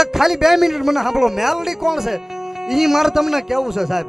એક ખાલી બે મિનિટ મને સાંભળો મેલડી કોણ છે? એ મારે તમને કેવું છે સાહેબ?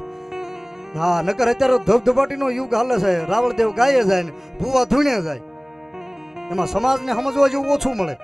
હા, નકર અત્યારે ધબધબાટીનો યુગ હાલે છે, રાવળદેવ ગાયે જાય ને, ભૂવા ધૂણે જાય એમાં સમાજને સમજવા જેવું ઓછું મળે.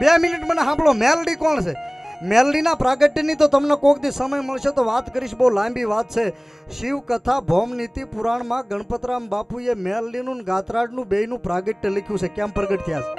બે મિનિટ મને સાંભળો મેલડી કોણ છે? મેલડીના પ્રાગટ્યની તો તમને કોક દી સમય મળશે તો વાત કરીશ, બહુ લાંબી વાત છે. શિવ કથા ભૌમ નીતિ પુરાણમાં ગણપતરામ બાપુએ મેલડીનું ગાતરાડનું બેયનું પ્રાગટ્ય લખ્યું છે. કેમ પ્રગટ થયા છે?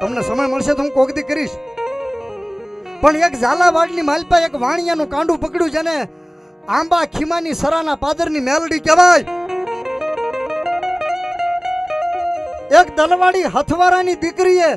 તમને સમય મળશે તો હું કોક દી કરીશ. પણ એક ઝાલાવાડની માલપા એક વાણિયાનું કાંડું પકડ્યું છે ને આંબા ખીમાની સરાના પાદરની મેલડી કહેવાય. એક દલવાડી હથવારાની દીકરીએ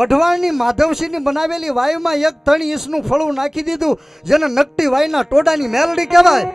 વઢવાણની માધવસિંહની બનાવેલી વાયુમાં એક તણી ઈસનું ફળું નાખી દીધું, જેને નકટી વાયના ટોડાની મેલડી કહેવાય.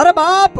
અરે બાપ,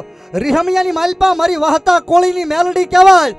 રિહમિયાની માલપા મારી વાહતા કોળીની મેલડી કહેવાય.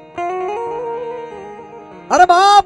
અરે બાપ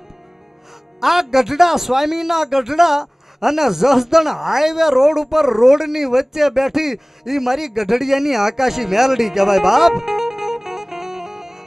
આ ગઢડા, સ્વામીના ગઢડા અને જસદણ હાઈવે રોડ ઉપર રોડની વચ્ચે બેઠી એ મારી ગઢડિયાની આકાશી મેલડી કહેવાય બાપ.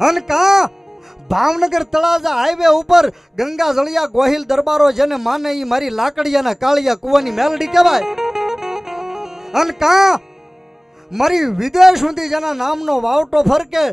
અને કા? ભાવનગર તળાજા હાઈવે ઉપર ગંગા જળિયા ગોહિલ દરબારો જેને માને એ મારી લાકડિયાના કાળિયા કુવાની મેલડી કહેવાય. અને કા? મારી વિદેશ સુધી જેના નામનો વાવટો ફરકે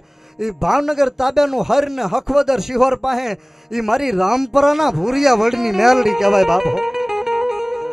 એ ભાવનગર તાબ્યાનું હર હખવદર શિહોર પાસે એ મારી રામપરાના ભૂરિયા વડની મેલડી કહેવાય બાપો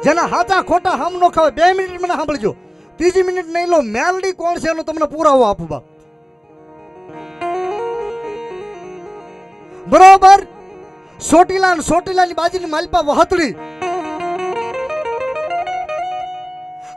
જેના હાચા ખોટા હમ નો ખાવે બે મિનિટ મને સાંભળજો. ત્રીજી મિનિટ નહીં લો. મેલડી કોણ છે એનો તમને પુરાવો આપું બાપ. બરોબર? સોટીલા સોટીલાની બાજુની માલપા વહતડી.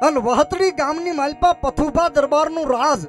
અને વહતડી ગામની માલપા પથુભા દરબારનું રાજ.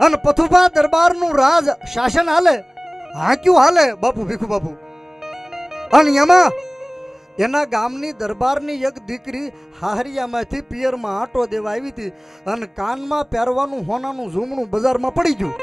અને પથુભા દરબારનું રાજ શાસન હાલે, હાક્યું હાલે બાપુ, ભીખુ બાપુ. અને એમાં એના ગામની દરબારની એક દીકરી હાહરિયામાંથી પિયરમાં આટો દેવા આવી હતી અને કાનમાં પહેરવાનું, હોનાનું, ઝૂમણું બજારમાં પડી ગયું.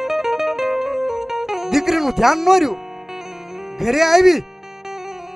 દીકરીનું ધ્યાન ન રહ્યું. ઘરે આવી.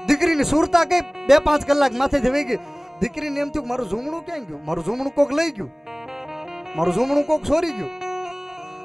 દીકરીની સુરતા કઈ બે પાંચ કલાક માથે જવાઈ ગઈ. દીકરીને એમ થયું મારું ઝૂમણું ક્યાં ગયું? મારું ઝૂમણું કોક લઈ ગયું. મારું ઝૂમણું કોક સોરી ગયું.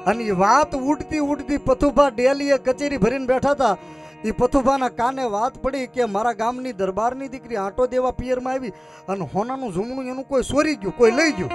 અને વાત ઉડતી ઉડતી પથુભા ડેલીએ કચેરી ભરીને બેઠા હતા. એ પથુભાના કાને વાત પડી કે મારા ગામની દરબારની દીકરી આંટો દેવા પિયરમાં આવી અને હોનાનું ઝૂમણું એનું કોઈ સોરી ગયું, કોઈ લઈ ગયું.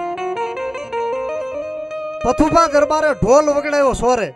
પથુભા દરબારે ઢોલ વગડાયો સોરે.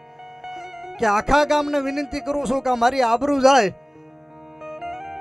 કે આખા ગામને વિનંતી કરું છું કે મારી આબરૂ જાય.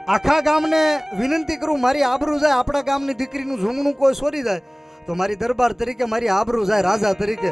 આખા ગામને વિનંતી કરું, મારી આબરૂ જાય, આપણા ગામની દીકરીનું ઝૂમણું કોઈ સોરી જાય. તો મારી દરબાર તરીકે મારી આબરૂ જાય, રાજા તરીકે.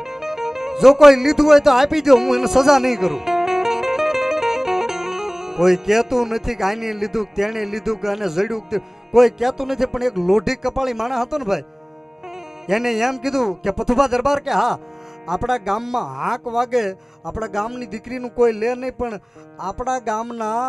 જો કોઈ લીધું હોય તો આપી દો, હું એને સજા નહીં કરું. કોઈ કહેતું નથી કે આને લીધું તેણે લીધું કે આને જડ્યું કોઈ કહેતું નથી, પણ એક લોઢી કપાળી માણસ હતો ને ભાઈ. એને એમ કીધું કે પથુભા દરબાર કે, હા, આપણા ગામમાં હાક વાગે, આપણા ગામની દીકરીનું કોઈ લે નહીં, પણ આપણા ગામના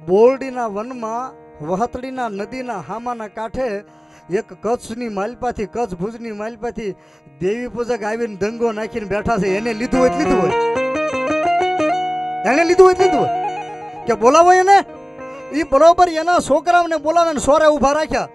બોરડીના વનમાં વહતડીના નદીના હામાના કાંઠે એક કચ્છની માલપાથી, કચ્છ ભુજની માલપાથી દેવી પૂજક આવીને દંગો નાખીને બેઠા છે. એને લીધું હોય લીધું હોય. એને લીધું હોય લીધું હોય. કે બોલાવો એને. એ બરોબર એના છોકરાઓને બોલાવે સોરે ઊભા રાખ્યા.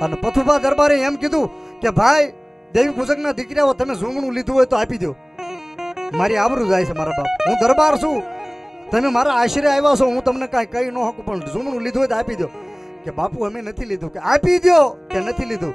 અને પથુભા દરબારે એમ કીધું કે, ભાઈ, દેવી પૂજકના દીકરાઓ તમે ઝૂમણું લીધું હોય તો આપી દો મારી આબરૂ જાય છે મારા બાપ. હું દરબાર છું. તમે મારા આશરે આવ્યા છો. હું તમને કાંઈ કહી ન શકું, પણ ઝૂમણું લીધું હોય તો આપી દો કે બાપુ, અમે નથી લીધું. કે આપી દો કે નથી લીધું.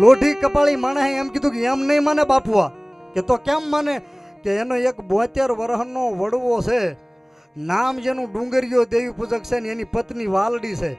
લોઢી કપાળી માણસે એમ કીધું કે એમ નહીં માને બાપુઆ. કે તો કેમ માને? કે એનો એક બોતેર વર્ષનો વડવો છે. નામ જેનું ડુંગરીઓ દેવી પૂજક છે ને એની પત્ની વાલડી છે.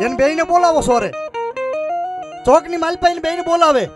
એને બેને બોલાવો સોરે. ચોકની માલપા એને બેયને બોલાવે.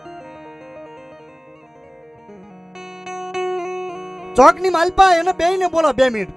ચોકની માલપા એને બેને બોલાવે બે મિનિટ.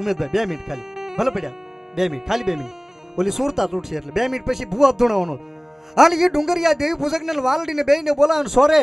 ઉમેદભાઈ, બે મિનિટ ખાલી. ભલે પડ્યા. બે મિનિટ, ખાલી બે મિનિટ. ઓલી સુરતા તૂટશે એટલે. બે મિનિટ પછી ભૂવા ધૂણવાનો. અને એ ડુંગરિયા દેવી પૂજકને વાલડીને બેને બોલાવે સોરે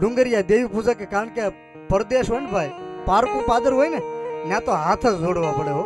ડુંગરિયા દેવી પૂજકે કારણ કે પરદેશ હોય ને ભાઈ, પારકું પાદર હોય ને, ત્યાં તો હાથ જ જોડવા પડે હો.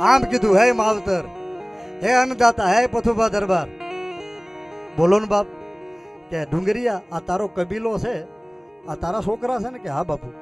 આમ કીધું, હે માવતર, હે અન્નદાતા, હે પથુભા દરબાર. બોલો ને બાપ, કે ડુંગરિયા, આ તારો કબીલો છે, આ તારા છોકરા છે ને કે હા બાપુ?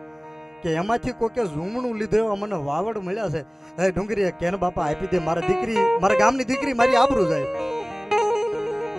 કે એમાંથી કોકે ઝૂમણું લીધે મને વાવડ મળ્યા છે. હે ડુંગરી કેન બાપા આપી દે, મારા દીકરી, મારા ગામની દીકરી મારી આબરૂ જાય.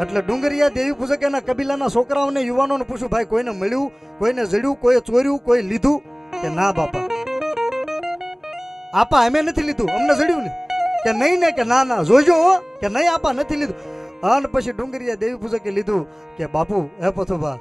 એટલે ડુંગરિયા દેવી પૂજક એના કબીલાના છોકરાઓને, યુવાનોને પૂછ્યું, ભાઈ, કોઈને મળ્યું, કોઈને જડ્યું, કોઈ ચોર્યું, કોઈ લીધું? કે ના બાપા. આપા અમે નથી લીધું, અમને જડ્યું ને કે નહીં ને, કે ના ના, જોજો કે નહીં આપા નથી લીધું. અને પછી ડુંગરીયા દેવી પૂજકે લીધું કે, બાપુ, હે પથુભા,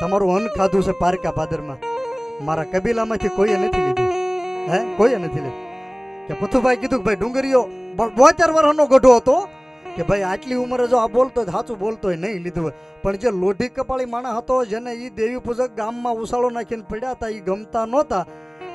તમારું અન્ન ખાધું છે પારકા પાદરમાં મારા કબીલામાંથી કોઈએ નથી લીધું. હે? કોઈએ નથી લીધું? કે પથુભાઈ કીધું કે ભાઈ ડુંગરીઓ બોતેર વર્ષનો ગઢો હતો. કે ભાઈ આટલી ઉંમરે જો આ બોલતો હોય સાચું બોલતો હોય, નહીં લીધું પણ જે લોઢી કપાળી માણસ હતો, જેને એ દેવી પૂજક ગામમાં ઉસાળો નાખીને પડ્યા હતા એ ગમતા નહોતા.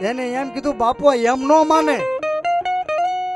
એને એમ કીધું, બાપુ એમ ન માને.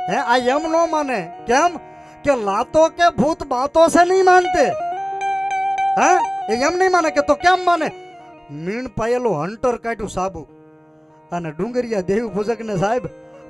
હે? આ એમ ન માને. કેમ? કે લાતો કે ભૂત બાતો છે નહીં માનતે. હે? એ એમ નહીં માને કે તો કેમ માને? મીણ પાયેલું હંટર કાઢ્યું સાબુ. અને ડુંગરિયા દેવી પૂજકને સાહેબ,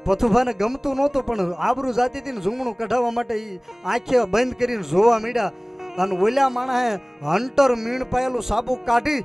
પથુભાને ગમતું નહોતું, પણ આબરૂ જાતિથી હતી કઢાવવા માટે એ આંખે બંધ કરીને જોવા મીડ્યા. અને ઓલ્યા માણસે હંટર મીણ પાયેલું સાબુ કાઢી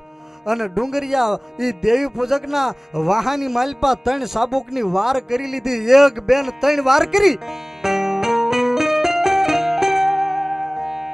અને ડુંગરિયા એ દેવી પૂજકના વાહાની માલપા ત્રણ સાબુકની વાર કરી લીધી. એક, બેન, ત્રણ વાર કરી.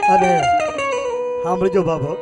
અને સાંભળજો બાપુ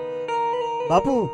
બાપુ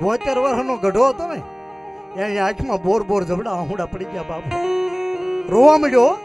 બોતેર વર્ષનો ગઢો હતો ને, એની આંખમાં બોર બોર જબડા આહુડા પડી ગયા બાપુ. રોવા મળ્યો,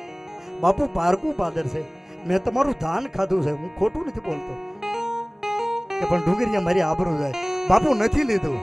બાપુ, પારકું પાદર છે. મેં તમારું ધાન ખાધું છે. હું ખોટું નથી બોલતો. કે પણ ડુંગરિયા મારી આબરું જાય. બાપુ, નથી લીધું.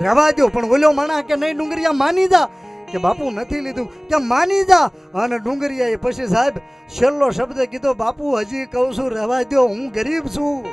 રહેવા દો પણ ઓલ્યો માણા કે નહીં, ડુંગરિયા માની જા. કે બાપુ, નથી લીધું. કે માની જા. અને ડુંગરીયા એ પછી સાહેબ, છેલ્લો શબ્દ કીધો, બાપુ, હજી કહું છું રહેવા દો હું ગરીબ છું.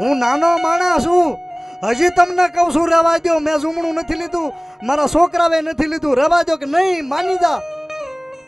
હું નાનો માણસ છું. હજી તમને કહું છું રહેવા દો મેં ઝૂમણું નથી લીધું. મારા છોકરાવે નથી લીધું. રહેવા દો કે નહીં, માની જા.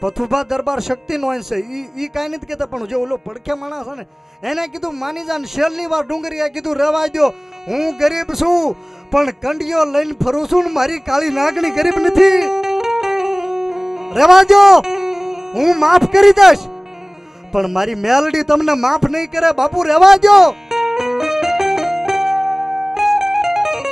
પથુભા દરબાર શક્તિ નો છે. એ એ કાંઈ નથી કહેતા, પણ જે ઓલો પડખે માણસ છે ને, એને કીધું, માની જા. ને છેલ્લી વાર ડુંગરીએ કીધું રહેવા દો હું ગરીબ છું, પણ કંડિયો લઈને ફરું છું ને મારી કાળી નાગણી ગરીબ નથી. રહેવા દો હું માફ કરી દઈશ, પણ મારી મેલડી તમને માફ નહીં કરે. બાપુ રહેવા દો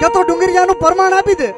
કે તો ડુંગરિયાનું પ્રમાણ આપી દે.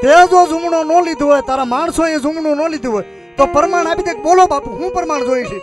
તે જો ઝુમણો ન લીધું હોય, તારા માણસો એ ઝૂમણું ન લીધું હોય, તો પ્રમાણ આપી દે બોલો બાપુ, હું પ્રમાણ જોઈ છે?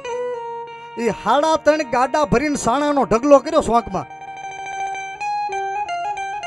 એ હાડા ત્રણ ગાડા ભરીને સાણાનો ઢગલો કર્યો શોંકમાં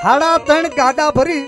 હાડા ત્રણ ગાડા ભરી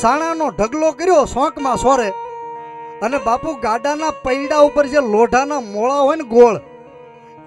સાણાનો ઢગલો કર્યો શોંકમાં સોરે અને બાપુ ગાડાના પૈડા ઉપર જે લોઢાના મોળા હોય ને ગોળ,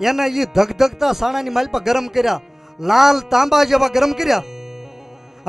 એને એ ધગધગતા સાણાની માલ પર ગરમ કર્યા. લાલ તાંબા જેવા ગરમ કર્યા.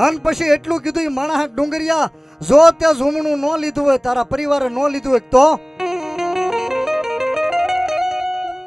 અને પછી એટલું કીધું એ માણસ ડુંગરિયા, જો તે ઝૂમણું ન લીધું હોય, તારા પરિવારે ન લીધું હોય, તો?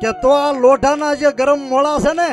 કે તો આ લોઢાના જે ગરમ મોળા છે ને,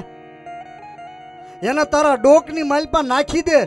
એને તારા ડોકની માલપા નાખી દે.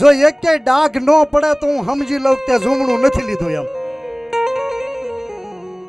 જો એકેય ડાઘ ન પડે તો હું સમજી લઉં તે ઝૂમણું નથી લીધું એમ.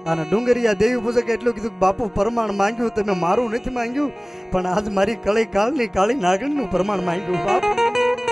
અને ડુંગરિયા દેવી પૂજકે એટલું કીધું બાપુ, પ્રમાણ માંગ્યું, તમે મારું નથી માંગ્યું, પણ આજ મારી કળી કાળની કાળી નાગણનું પ્રમાણ માંગ્યું, બાપ.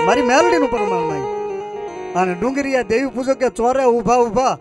મારી મેલડીનું પ્રમાણ નહીં. અને ડુંગરીયા દેવી પૂજકે ચોરે ઊભા ઊભા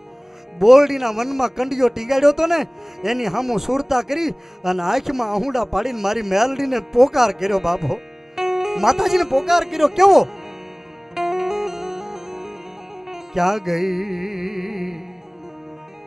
બોરડીના મનમાં કંડિયો ટીગાડ્યો હતો ને, એની સામું સુરતા કરી અને આંખમાં આહુડા પાડીને મારી મેલડીને પોકાર કર્યો બાપો. માતાજીને પોકાર કર્યો કેવો? ક્યાં ગઈ?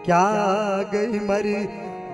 ક્યાં ગઈ મારી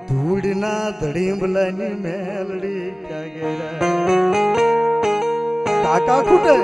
ધૂળના ધડીમલાની મેલડી? ક્યાં ગઈ કાકા ખૂટે?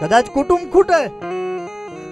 કદાચ કુટુંબ ખૂટે.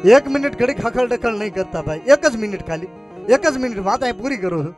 એક મિનિટ ઘડી ખખડ ડખડ નહીં કરતા ભાઈ. એક જ મિનિટ ખાલી. એક જ મિનિટ વાત અહીં પૂરી કરું છું.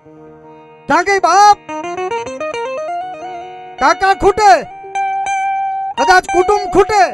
બાપ! કાકા ખૂટે. કદાચ કુટુંબ ખૂટે.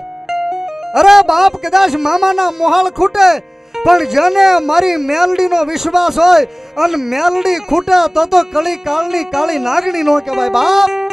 અરે બાપ, કદાચ મામાના મોહાળ ખૂટે. પણ જેને મારી મેલડીનો વિશ્વાસ હોય, અને મેલડી ખૂટે તો તો કળી કાળની કાળી નાગણી નો કહેવાય બાપ.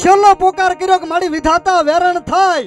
છેલ્લો પોકાર કર્યો કે મારી વિધાતા વેરણ થાય.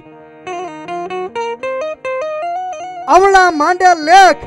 અવળા માંડે લેખ.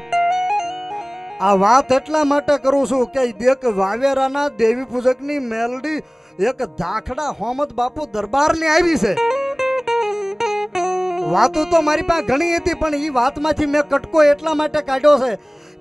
આ વાત એટલા માટે કરું છું કે દેખ વાવેરાના દેવી પૂજકની મેલડી એક દાખડા હોમત બાપુ દરબારની આવી છે. વાતો તો મારી પાસે ઘણી હતી, પણ એ વાતમાંથી મેં કટકો એટલા માટે કાઢ્યો છે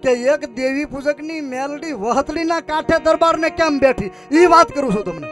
કે એક દેવી પૂજકની મેલડી વહતલીના કાંઠે દરબારને કેમ બેઠી? એ વાત કરું છું તમને.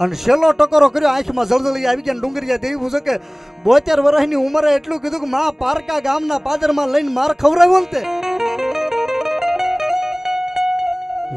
અને છેલ્લો ટકોરો કર્યો, આંખમાં જળજળી આવી ગયા ડુંગરી જાય તેવી દેવી કે બોતેર વર્ષની ઉંમરે એટલું કીધું કે મા પારકા ગામના પાદરમાં લઈને માર ખવડાવ્યો ને તે.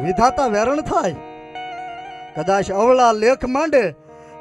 વિધાતા વેરણ થાય. કદાચ અવળા લેખ માંડે,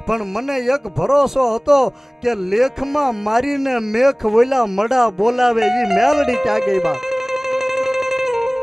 પણ મને એક ભરોસો હતો કે લેખમાં મારીને મેખ વોલા મડા બોલાવે એ મેલડી ક્યાં ગઈ બા?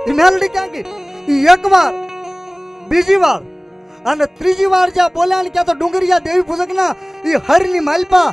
એ મેલડી ક્યાં ગઈ એક વાર, બીજી વાર. અને ત્રીજી વાર જ્યાં બોલ્યા ને ક્યાં તો ડુંગરિયા દેવી પૂજકના એ હરની માલપા,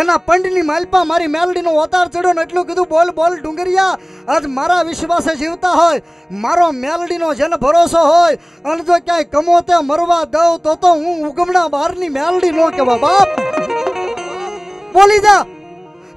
એના પંડની માલપા મારી મેલડીનો અવતાર ચડ્યો ને એટલું કીધું, બોલ બોલ ડુંગરિયા, આજ મારા વિશ્વાસે જીવતા હોય, મારો મેલડીનો જેને ભરોસો હોય, અને જો ક્યાંય કમોતે મરવા દઉં તો તો હું ઉગમણા બહારની મેલડી નો કહેવા. બાપ, બોલી જા,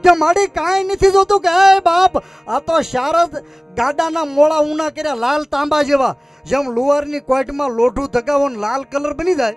કે માડી કાંઈ નથી જોતું કે બાપ, આ તો શારદ ગાડાના મોળા ઉના કર્યા લાલ તાંબા જેવા જેમ લુવારની કોઈટમાં લોઢું ધગાવો લાલ કલર બની જાય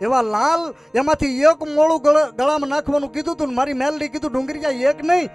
એવા લાલ એમાંથી એક મોળું ગળ- ગળામાં નાખવાનું કીધું તું ને મારી મેલડી કીધું ડુંગરીયા એક નહીં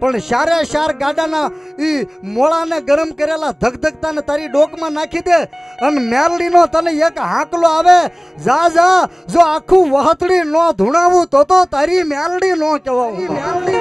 પણ સારે સાર ગાડાના એ મોળાને ગરમ કરેલા ધગધગતાને તારી ડોકમાં નાખી દે અને મેલડીનો તને એક હાંકલો આવે જા જા જો આખું વહતડી નો ધૂણાવું તો તો તારી મેલડી નો કહેવાવું. મેલડી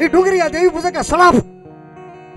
એ ડુંગરીયા દેવી પૂછે કે સડાફ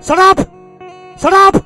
સડાફ સડાફ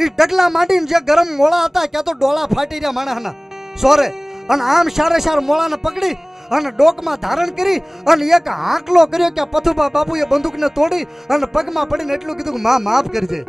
એ ડગલા માંડીને જે ગરમ મોળા હતા ક્યાં તો ડોળા ફાટી રહ્યા માણસના. સોરે, અને આમ સારે સાર મોળાને પકડી અને ડોકમાં ધારણ કરી અને એક હાંકલો કર્યો કે પથુભા બાપુએ બંદૂકને તોડી અને પગમાં પડીને એટલું કીધું કે માં, માફ કરજે.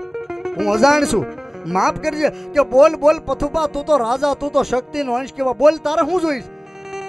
હું અજાણ છું. માફ કરજે કે બોલ બોલ, પથુભા, તું તો રાજા, તું તો શક્તિનો અંશ કેવા. બોલ, તારે હું જોઈશ?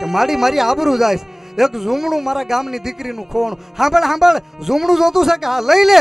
કે મારી મારી આબરું જાય એક ઝૂમણું મારા ગામની દીકરીનું ખોવાનું સાંભળ સાંભળ ઝૂમણું જોતું છે કે? હા, લઈ લે.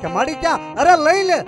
કે માડી ક્યાં અરે લઈ લે.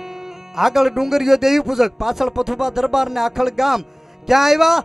આગળ ડુંગરીઓ દેવી પૂજક, પાછળ પથુબા દરબાર ને આખળ ગામ. ક્યાં આવ્યા?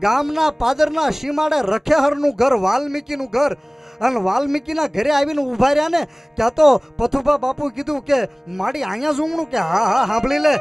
ગામના પાદરના સીમાડે રખેહરનું ઘર, વાલ્મીકીનું ઘર. અને વાલ્મીકીના ઘરે આવીને ઊભા રહ્યા ને, ત્યાં તો પથુભા બાપુ કીધું કે, માડી અહીંયા ઝૂમણું કે, હા હા, સાંભળી લે.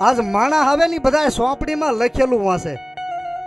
આજ માણા આવે ની બધા સોંપડીમાં લખેલું વાંચે.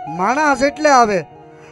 માણસ એટલે આવે.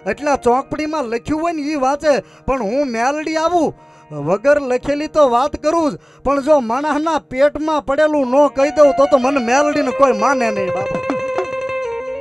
એટલે ચોકડીમાં લખ્યું હોય ને એ વાંચે, પણ હું મેલડી આવું. વગર લખેલી તો વાત કરું જ, પણ જો માણસના પેટમાં પડેલું ન કહી દઉં તો તો મને મેલડીને કોઈ માને નહીં બાપા.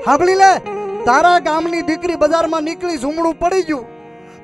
સાંભળી લે, તારા ગામની દીકરી બજારમાં નીકળી ઝૂમડું પડી ગયું.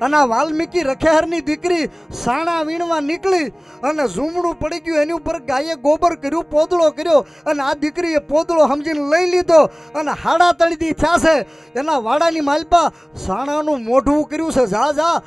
અને વાલ્મીકી રખેહરની દીકરી સાણા વીણવા નીકળી અને ઝૂમડું પડી ગયું, એની ઉપર ગાયે ગોબર કર્યું, પોદળો કર્યો અને આ દીકરીએ પોદળો સમજીને લઈ લીધો અને હાડા તળીથી છાશે એના વાડાની માલપા સાણાનું મોઢું કર્યું છે, જા જા,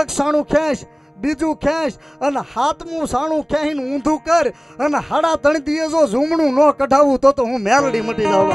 એક સાણું ખેંચ. બીજું ખેંચ અને હાથમું સાણું ખેંચીને ઊંધું કર અને હાડા ત્રણ દીએ જો ઝૂમણું ન કઢાવું તો હું મેલડી મટી જાઉં.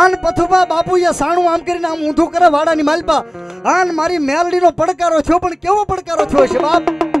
આન પથુબા બાપુએ સાણું આમ કરીને આમ ઊંધું કરે વાડાની માલપા. આન મારી મેલડીનો પડકારો થયો પણ કેવો પડકારો થયો છે બાપ?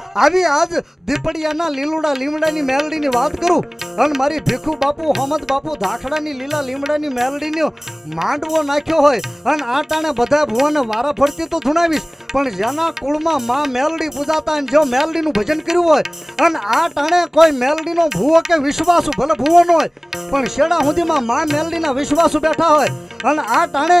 આવી આજ દીપડિયાના લીલુડા લીમડાની મેલડીની વાત કરું અને મારી ભીખુ બાપુ, હમદ બાપુ ધાખડાની લીલા લીમડાની મેલડીનો માંડવો નાખ્યો હોય અને આ ટાણે બધા ભુવને વારા ફરતી તો ધુણાવીશ. પણ જેના કુળમાં માં મેલડી પૂજાતા અને જો મેલડીનું ભજન કર્યું હોય અને આ ટાણે કોઈ મેલડીનો ભૂવો કે વિશ્વાસ, ભલે ભૂવો ન હોય, પણ શેડા સુધીમાં માં મેલડીના વિશ્વાસુ બેઠા હોય અને આ ટાણે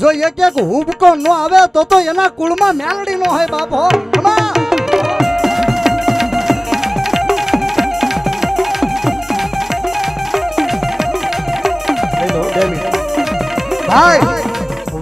જો એક એક હુબકો ન આવે તો તો એના કુળમાં મેલડી ન હોય બાપ હો. ભાઈ,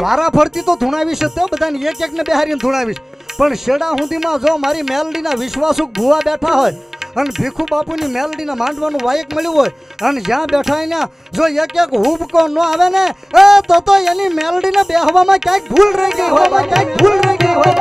વારા ફરતી તો ધૂણાવીશ તો બધાને એક એક ને બેહારીને ધૂણાવીશ. પણ શેડા સુધીમાં જો મારી મેલડીના વિશ્વાસુ ભૂવા બેઠા હોય અને ભીખુ બાપુની મેલડીના માંડવાનું વાયક મળ્યું હોય અને જ્યાં બેઠા ત્યાં જો એક એક હુબકો ન આવે ને, એ તો તો એની મેલડીને બેહવામાં ક્યાંક ભૂલ રહી ગઈ હોય, ક્યાંક ભૂલ રહી ગઈ હોય.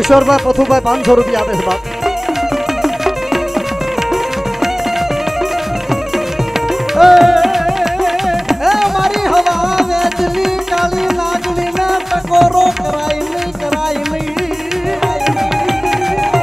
ઈશ્વરભાઈ પથુભાઈ પાંચસો રૂપિયા આપે છે બાપ. એ મારી હવા વેચલી કાળી નાગલી ના ટકોરો કરાય નહીં કરાય નહીં.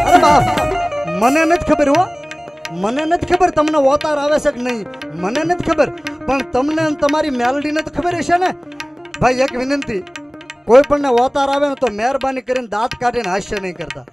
અરે બાપ મને નથી ખબર હો. મને નથી ખબર તમને ઓતાર આવે છે કે નહીં. મને નથી ખબર. પણ તમને તમારી મેલડીને તો ખબર હશે ને? ભાઈ એક વિનંતી. કોઈ પણને ઓતાર આવે ને તો મહેરબાની કરીને દાંત કાઢીને હાસ્ય નહીં કરતા.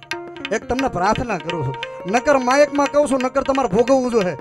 એક તમને પ્રાર્થના કરું છું. નકર માયકમાં કહું છું, નકર તમારે ભોગવવું જોઈએ.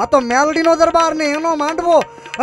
આ તો મેલડીનો દરબાર ને એનો માંડવો.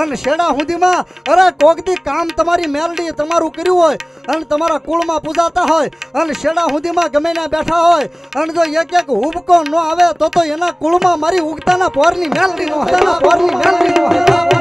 અને શેડા સુધીમાં અરે કોકથી કામ તમારી મેલડી તમારું કર્યું હોય, અને તમારા કુળમાં પૂજાતા હોય, અને શેડા સુધીમાં ગમે ના બેઠા હોય, અને જો એક એક હુબકો ન આવે તો તો એના કુળમાં મારી ઉગતાના પોરની મેલડી નો પોરની મેલડી નો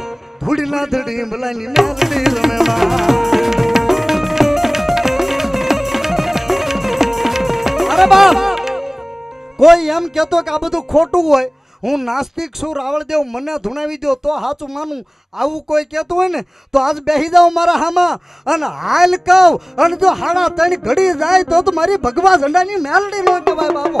કોઈ એમ કેતો કે આ બધું ખોટું હોય હું નાસ્તિક છું, રાવળદેવ, મને ધૂણાવી દો તો સાચું માનું. આવું કોઈ કહેતું હોય ને, તો આજ બેસી જાઓ મારા હામાં અને હાલ કહું. અને જો હાડા ત્રણ ઘડી જાય તો તો મારી ભગવા ઝંડાની મેલડી નો કહેવાય બાબો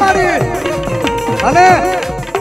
મારી. અને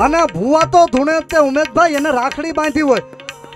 અને ભુવા તો ધૂણે તે ઉમેશભાઈ એને રાખડી બાંધી હોય.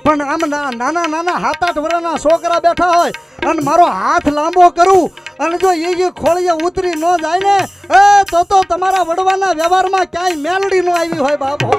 પણ આમ નાના નાના સાત આઠ વર્ષના છોકરા બેઠા હોય અને મારો હાથ લાંબો કરું અને જો એ જે ખોળીએ ઉતરી ન જાય ને એ તો તો તમારા વડવાના વ્યવહારમાં ક્યાંય મેલડી નો આવી હોય બાપો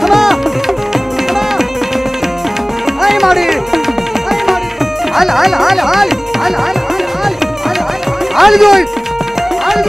હાલ હાલ. હાલ હાલ હાલ હાલ હાલ હાલ હાલ હાલ હાલ હાલ હાલ હાલ જોઈ હાલ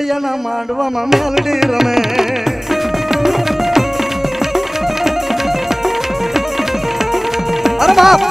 દીપડિયાના માંડવામાં મેલડી રમે અરે બાપ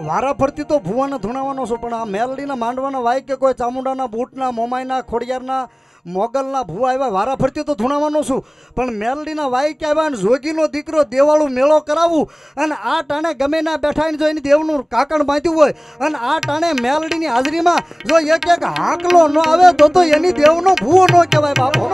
વારા ફરતી તો ભુવાને ધૂણાવાનો છું પણ આ મેલડીના માંડવાના વાય કે કોઈ ચામુંડાના બૂટના મોમાઈના ખોડિયારના મોગલના ભૂવા આવ્યા વારા ફરતી તો ધૂણાવાનો છું પણ મેલડીના વાય કે આવ્યા અને જોગીનો દીકરો દેવાળું મેળો કરાવું. અને આ ટાણે ગમે ના બેઠા ને જો એની દેવનું કાકણ બાંધ્યું હોય. અને આ ટાણે મેલડીની હાજરીમાં જો એક એક હાંકલો ન આવે તો તો એની દેવનો ભૂવો ન કહેવાય બાપો.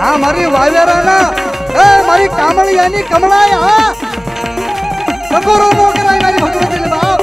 હા, મારી વાવેરાના. એ, મારી કામળિયાની કમળાય, હા. સકોરો નો કરાય મારી ભગવતીને બાપ.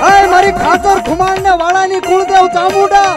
હાય, મારી ખાતર ખુમાણ ને વાળાની કુળદેવ ચામુંડા.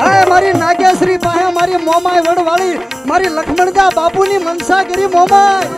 હાય, મારી નાગેશ્રી પાસે મારી મોમાય વડવાળી, મારી લક્ષ્મણદા બાપુની મનસાગીરી મોમાય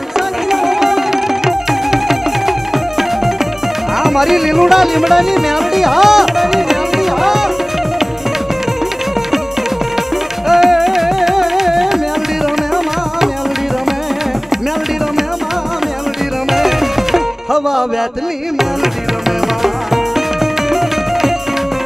હા, મારી લીલુડા લીમડાની મેરડી હા.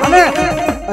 અને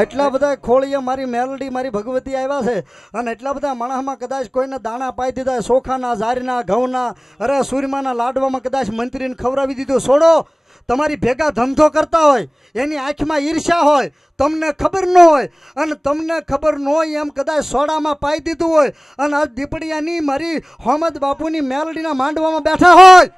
એટલા બધા ખોળીએ મારી મેલડી, મારી ભગવતી આવ્યા છે. અને એટલા બધા માણસમાં કદાચ કોઈને દાણા પાઈ દીધા, સોખાના, ઝારીના, ઘઉંના, અરે સૂર્યમાના લાડવામાં કદાચ મંત્રીને ખવડાવી દીધું. છોડો, તમારી ભેગા ધંધો કરતા હોય, એની આંખમાં ઈર્ષ્યા હોય, તમને ખબર ન હોય, અને તમને ખબર ન હોય એમ કદાચ સોડામાં પાઈ દીધું હોય, અને આ દીપડિયાની મારી હોમદ બાપુની મેલડીના માંડવામાં બેઠા હોય.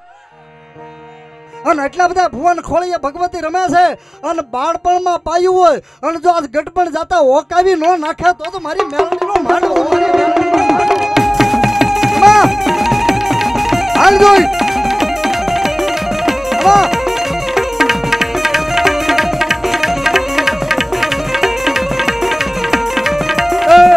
અને એટલા બધા ભુવન ખોળીએ ભગવતી રમે છે. અને બાળપણમાં પાયું હોય અને જો આ ગટપણ જાતા ઓકાવી ન નાખે તો તો મારી મેલડીનો મેલડીનો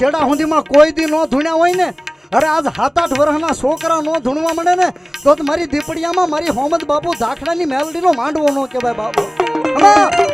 શેડા સુધીમાં કોઈ દી નો ધૂણ્યા હોય ને? અરે આજ સાત આઠ વર્ષના છોકરા નો ધૂણવા મળે ને, તો મારી દીપડિયામાં મારી હોમદ બાપુ ઝાખડાની મેલડીનો માંડવો નો કહેવાય બાપુ.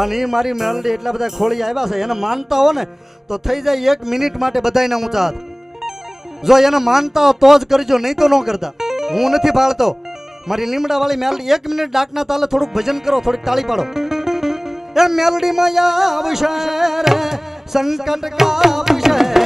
અને એ મારી મેલડી એટલા બધા ખોળી આવ્યા છે, એને માનતા હો ને, તો થઈ જાય એક મિનિટ માટે બધાને ઊંચા હાથ જો એને માનતા હો તો જ કરજો, નહીં તો ન કરતા. હું નથી પાળતો મારી લીમડાવાળી મેલડી એક મિનિટ ડાકના તાલે થોડુંક ભજન કરો, થોડીક તાળી પાડો. એ મેલડીમાં આવશે રે, સંકટ કાપશે.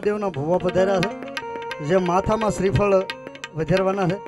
ગામથી મામાદેવના ભૂવા પધાર્યા છે, જે માથામાં શ્રીફળ વધારવાના છે.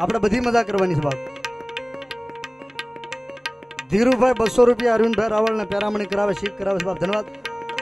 આપણે બધી મજા કરવાની છે બાપ. ધીરુભાઈ બસો રૂપિયા અરવિંદભાઈ રાવળને પેરામણી કરાવે, શીખ કરાવે છે બાપ. ધન્યવાદ.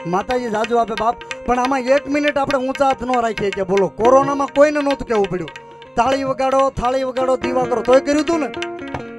માતાજી જાજુ આપે બાપ. પણ આમાં એક મિનિટ આપણે ઊંચા હાથ ન રાખીએ કે બોલો. કોરોનામાં કોઈને નહોતું કહેવું પડ્યું. તાળી વગાડો, થાળી વગાડો, દીવા કરો. તોય કર્યું હતું ને?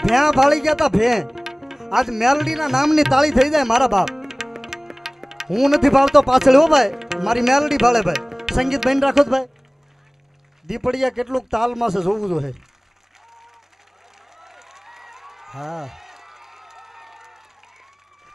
ભેં ભાળી ગયા હતા ભેં આજ મેલડીના નામની તાળી થઈ જાય મારા બાપ. હું નથી ભાળતો પાછળ હો ભાઈ. મારી મેલડી ભાળે ભાઈ. સંગીત બેન રાખો ભાઈ. દીપડિયા કેટલુંક તાલમાં છે, જોવું જોઈએ હા.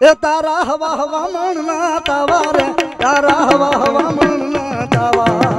એ તારા હવા હવા મણના તાવા તારા હવા હવા મણના તાવા.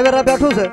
વાવેરા બેઠું છે.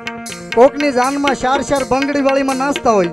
કોકની જાનમાં ચાર ચાર બંગડી વાળીમાં નાચતા હોય.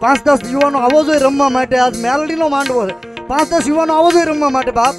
પાંચ દસ યુવાનો આવો જોઈએ રમવા માટે. આજ મેલડીનો માંડવો છે. પાંચ દસ યુવાનો આવો જોઈએ રમવા માટે, બાપ.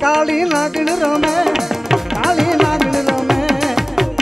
કાળી નાગણ રમે, કાળી નાગણ રમે,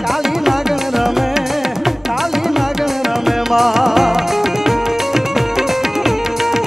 કાળી નાગણ રમે, કાળી નાગણ રમે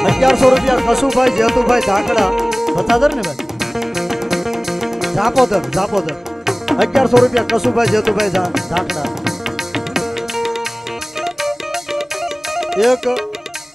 અગિયારસો રૂપિયા કશુભાઈ જેતુભાઈ ધાકડા બતાદર ને ભાઈ. ઝાપોદર ઝાપોદર અગિયારસો રૂપિયા કસુભાઈ જેતુભાઈ ઝા- ધાકડા એક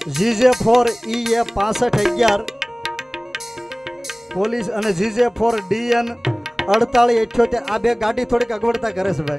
જીજે ફોર ઈ એ પાસઠ અગિયાર. પોલીસ અને જીજે ફોર ડીએન અડતાળીસ અઠ્યોતેર. આ બે ગાડી થોડીક અગવડતા કરે છે ભાઈ.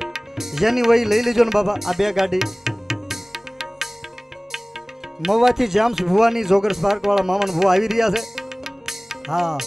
જેની વહી લઈ લેજો ને બાબા, આ બે ગાડી. મવાથી જેમ્સ ભુવાની જોગર સ્પાર્ક વાળા મામા ભુવા આવી રહ્યા છે. હા.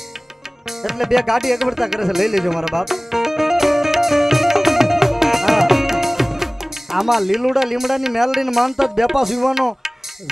એટલે બે ગાડી અગવડતા કરે છે. લઈ લેજો મારા બાપ. આમાં લીલુડા લીમડાની મેલડીને માનતા બેપાસ યુવાનો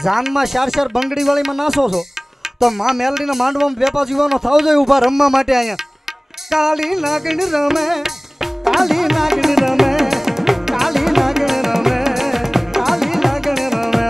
જાનમાં ચાર ચાર બંગડી નાસો છો. તો માં મેલડીને માંડવામાં બેપાસ યુવાનો થાવ જોઈએ ઊભા રમવા માટે અહીંયા. કાલી નાગણ રમે કાલી નાગણ રમે કાલી નાગણી રમે, કાળી નાગણી રમે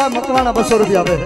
બોરીનભાઈ મકવાના બસો રૂપિયા આપે છે.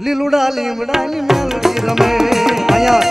લીલુડા લીમડાની મેલડી રમે. અહીંયા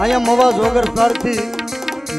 અહીંયા મવા જોગર પાર્કથી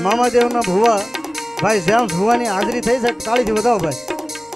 મામાદેવના ભુવા. ભાઈ, શ્યામ ભુવાની હાજરી થઈ છે. કાળીથી વધાવો ભાઈ.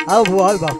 આવો ભુવા, આવ બાપ.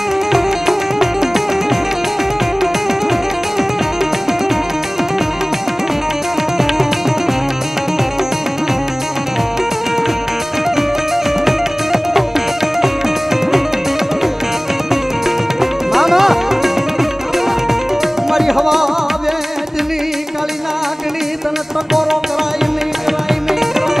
હવા વેદની કાળી નાગણી તને ટકોરો કરાય નહીં કરાય નહીં નહીં.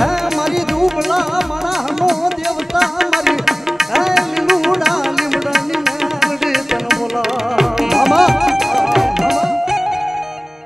હે મારી માણાનો દેવતા મારી, હે લીલુડા લીમડાની તને બોલા.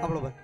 આપણો ભાઈ.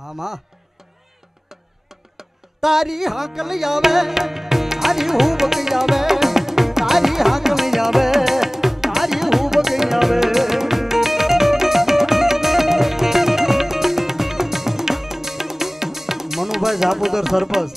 મામા, તારી હાકલ આવે તારી હું બકી આવે. મનુભાઈ ઝાપુદર સરપંચ.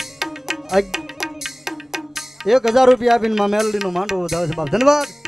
એક હજાર રૂપિયા આપીને મેલડીનું માંડવું વધારે છે. બાપ ધન્યવાદ.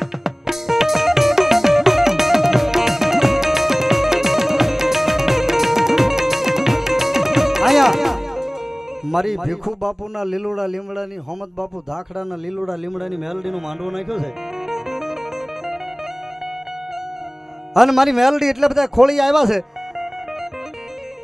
મારી ભીખુ બાપુના લીલુડા લીમડાની, હોમત બાપુ ધાખડાના લીલુડા લીમડાની મેલડીનું માંડવું નાખ્યું છે. અને મારી મેલડી એટલે બધા ખોળી આવ્યા છે.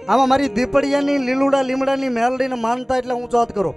આમાં મારી દીપડિયાની લીલુડા લીમડાની મેલડીને માનતા એટલે ઊંચો હાથ કરો.